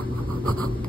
Ha ha ha ha.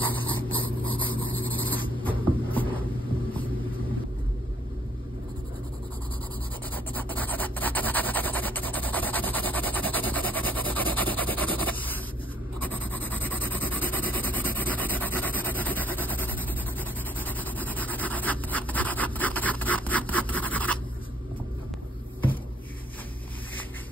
あっ。